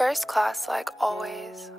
First class, like always.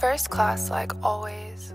First class, like always.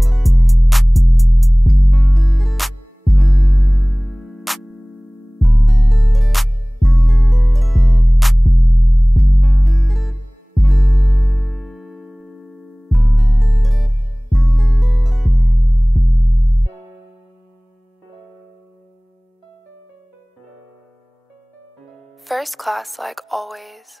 First class, like always.